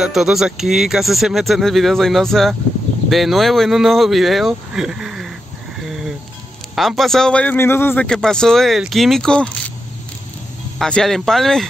a todos aquí, casi se meten en el video Reynosa de nuevo en un nuevo video. Han pasado varios minutos de que pasó el químico hacia el empalme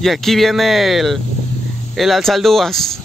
y aquí viene el, el alzaldúas.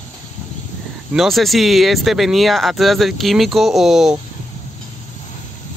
No sé si este venía atrás del químico o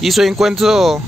hizo encuentro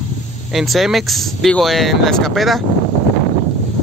en Cemex, digo en la escapera.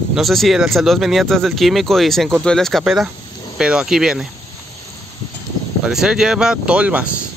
No sé si el alzaldúas venía atrás del químico y se encontró en la escapera pero aquí viene. Parecer lleva tolvas.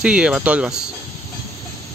Sí, lleva tolvas.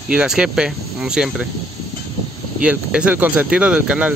Y las GP, como siempre. Y el, es el consentido del canal.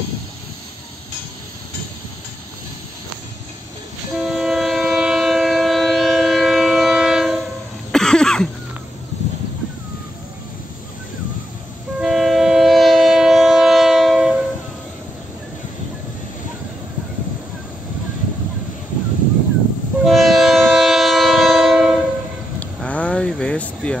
Ay, bestia.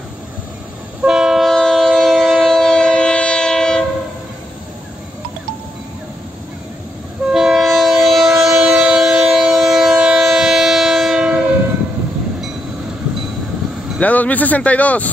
La 2062.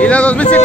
Y la 2052.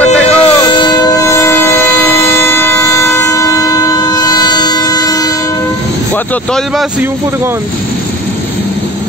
Cuatro tolvas y un furgón.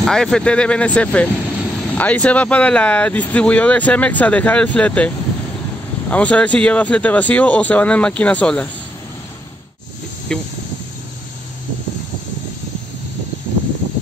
AFT de BNSF. Ahí se va para la distribuidora de Cemex a dejar el flete. Vamos a ver si lleva flete vacío o se van en máquinas solas.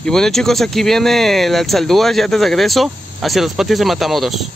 Y, bueno chicos, aquí viene el alzaldúas ya de regreso hacia los patios de Matamoros.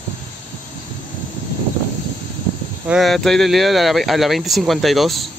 Uh, trae el líder a la, a la 2052.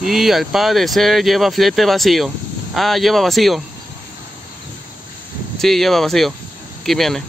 Y al parecer lleva flete vacío. Ah, lleva vacío. Sí, lleva vacío. Aquí viene.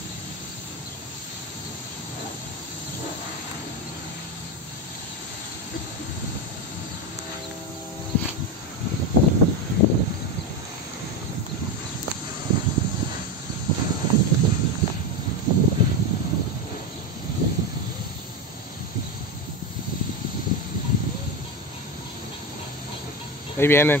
Ahí vienen.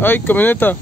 Ay, camioneta.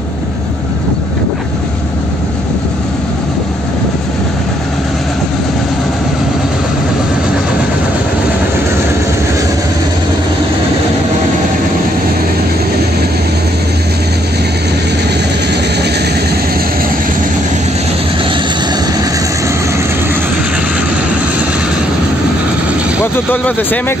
Cuatro tolvas de Cemex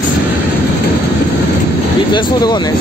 y tres furgones.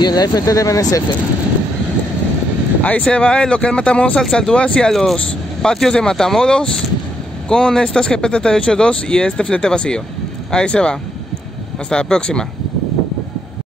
Y el FT de BNSF ahí se va el local Matamoros al salto hacia los patios de Matamoros con estas GP382 y este flete vacío. Ahí se va. Hasta la próxima